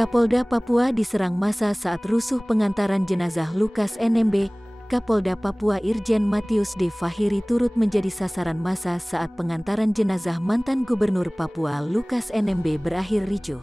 Kapolda Papua diserang massa saat rusuh pengantaran jenazah Lukas NMB. Kapolda Papua Irjen Matius D. Fahiri turut menjadi sasaran massa saat pengantaran jenazah mantan Gubernur Papua Lukas NMB berakhir ricuh.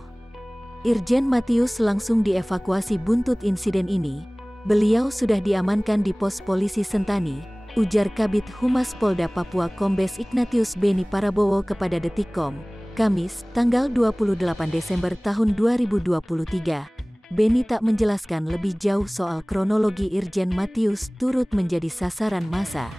Irjen Matius langsung dievakuasi buntut insiden ini. Beliau sudah diamankan di pos polisi Sentani, ujar Kabit Humas Polda Papua Kombes Ignatius Beni Parabowo kepada Detikkom. Kamis, tanggal 28 Desember tahun 2023, Beni tak menjelaskan lebih jauh soal kronologi Irjen Matius turut menjadi sasaran massa.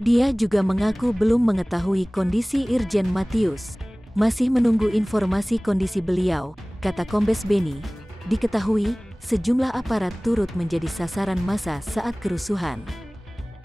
Dia juga mengaku belum mengetahui kondisi Irjen Matius. Masih menunggu informasi kondisi beliau, kata Kombes Beni. Diketahui, sejumlah aparat turut menjadi sasaran massa saat kerusuhan.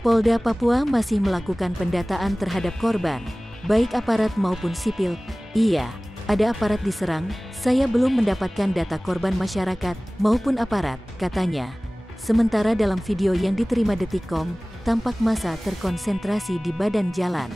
Polda Papua masih melakukan pendataan terhadap korban, baik aparat maupun sipil. Iya, ada aparat diserang, saya belum mendapatkan data korban masyarakat maupun aparat, katanya. Sementara dalam video yang diterima Detikkom, tampak masa terkonsentrasi di badan jalan.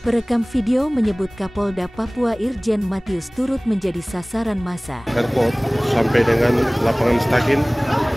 Perekam video menyebut Kapolda Papua Irjen Matius turut menjadi sasaran masa. Airport sampai dengan lapangan Stakin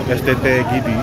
STT Gidi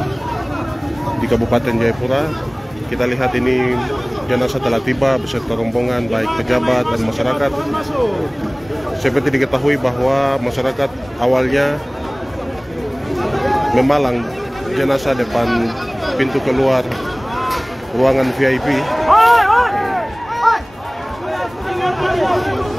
di Kabupaten Jayapura. Kita lihat ini jenazah telah tiba beserta rombongan baik pejabat dan masyarakat. Seperti diketahui bahwa masyarakat awalnya memalang jenazah depan pintu keluar ruangan VIP.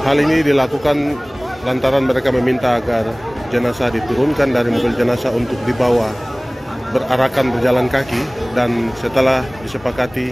Hal ini dilakukan lantaran mereka meminta agar jenazah diturunkan dari mobil jenazah untuk dibawa berarakan berjalan kaki dan setelah disepakati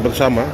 bersama.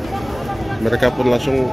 Mereka pun langsung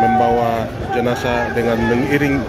membawa jenazah dengan mengiring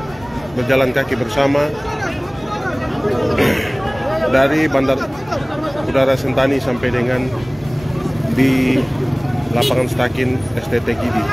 berjalan kaki bersama dari Bandar Udara Sentani sampai dengan di lapangan Stakin STT Gidi.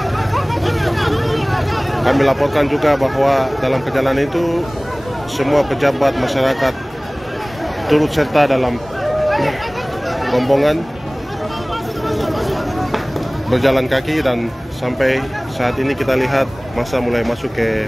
Kami laporkan juga bahwa dalam perjalanan itu semua pejabat masyarakat turut serta dalam rombongan berjalan kaki dan sampai saat ini kita lihat masa mulai masuk ke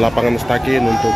lapangan Stakin untuk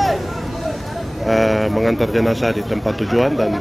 uh, mengantar jenazah di tempat tujuan dan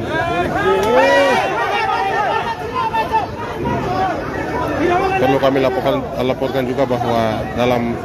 perlu kami laporkan, laporkan juga bahwa dalam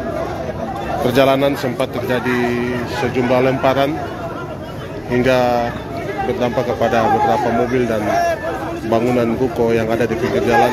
perjalanan sempat terjadi sejumlah lemparan hingga berdampak kepada beberapa mobil dan bangunan ruko yang ada di pinggir jalan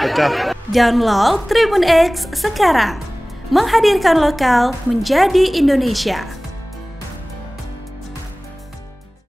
pecah. Download Tribun X sekarang. Menghadirkan lokal menjadi Indonesia.